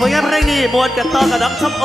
ผลงานเพลงนี้มวนกันต่อกับน้องส้มโอ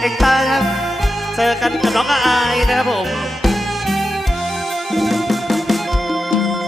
เอกตาครับ เจอกันกับน้องอาอายนะครับผม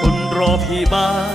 คุณรอพี่บ้าง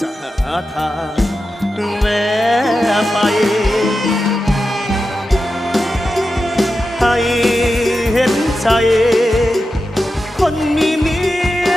จะหาทางแวะไป ให้เห็นใจ คนมีเมีย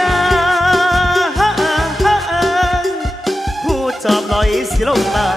ผู้จอบลอยสิลงตา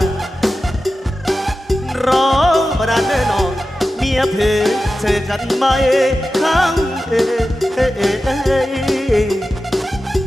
ร้องประดานเดินออกเมียเพอเจอกันไหมข้างเอ้ยเอ้ยเอเอ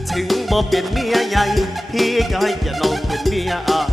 ถึงบ่เป็นเมียใหญ่ พี่ก็ให้อย่าน้องเป็นเมียอาย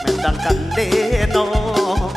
แม่นดังกันเด้น้อง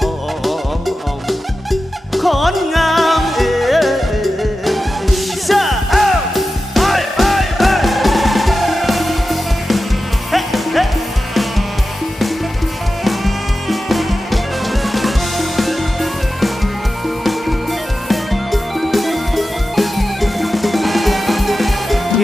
คนงาม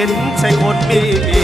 ห็นใช่คนมีมี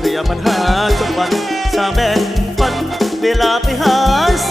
เรียปัญหาทุกวันจะแบ่งปัน เวลาไปหา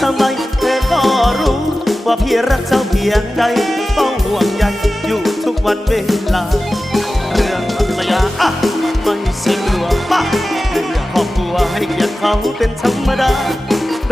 สมัยเธอก็รู้ว่าพี่รักเจ้าเพียงใดต้องห่วงใยอยู่ทุกวันเวลา เรื่องภรรยาอะไม่ใช่กลัวป้าเรื่องครอบครัวให้เกียรติเขาเป็นธรรมดา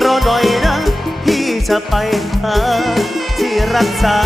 รอหน่อยนะพี่จะไปหาที่รักษา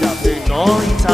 อย่าเพิ่น้อยใจ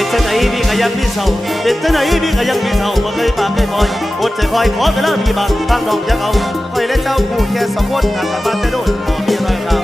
เด็ดจะไหนพี่ก็ยังมีเศร้าเด็ดจะไหนพี่ก็ยังมีเศร้าบ่เคยปากเคยปล่อยอดใจคอยขอเวลาพี่บางทางดอกยังเอาคอยและเจ้าคู่แค่สองคนหากกลับบ้านจะโดนบ่มีรอยราว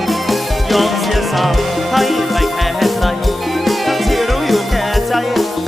ยอมเสียสาวให้ไปแค่ใครทั้งที่รู้อยู่แก่ใจ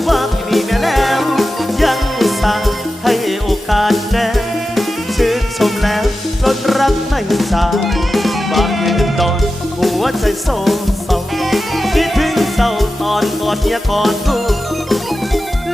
ว่าพี่มีแม่แล้ว ยังอุตส่าห์ให้โอกาสแน่ชื่นชมแล้วล้นรักไม่จางบางคืนตอนหัวใจโศก อดเมียกอนลูก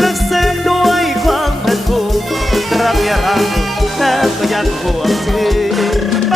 ลึกซึ้งด้วยความเป็นคู่รักเมียรักแต่ก็ยังห่วงที่ไป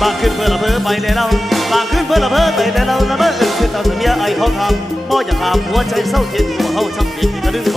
บางขึ้นเพื่อละเพอไปเลยเราบางขึ้นเพื่อละเพอไปเลยเราละเมื่ออื่นตอนเมียไอเขาทำบ่อยากหามหัวใจเศร้าเจ็บหัวเฮาช้ำผิดกระดึง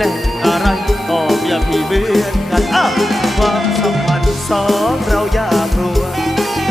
แน่อะไรก็เมียพี่เหมือนกันอ้าวความสัมพันธ์สองเราอย่ากลัว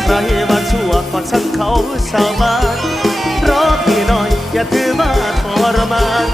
ใครมาชั่วก่อนฉันเขาชาวบ้านรอพี่น่อยอย่าถือมาทรมาน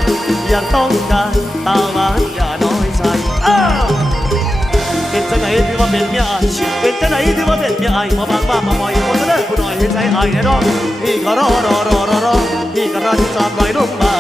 อยากต้องการตาหวานอย่าน้อยใจอ้าวเป็นจังไหนที่ว่าเป็นเมียอายเป็นจังไหนที่ว่าเป็นเมียอายมาบางบ้ามาหมอยคนเลิกกูหน่อยให้ใจอายแน่นอนพี่ก็รอรอรอรอรอพี่ก็รอที่จอดไว้ลงมา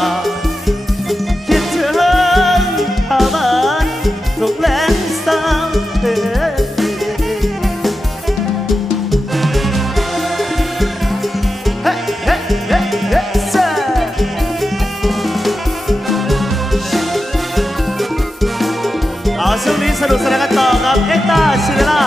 นี้สนุกสนานกันต่อครับ เอ็กต้าชิลล่า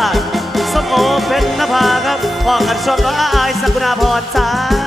ส้มโอเป็นนภาครับพอกันช่วงน้องอาอายสกุณาพรจ้า